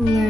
Yeah.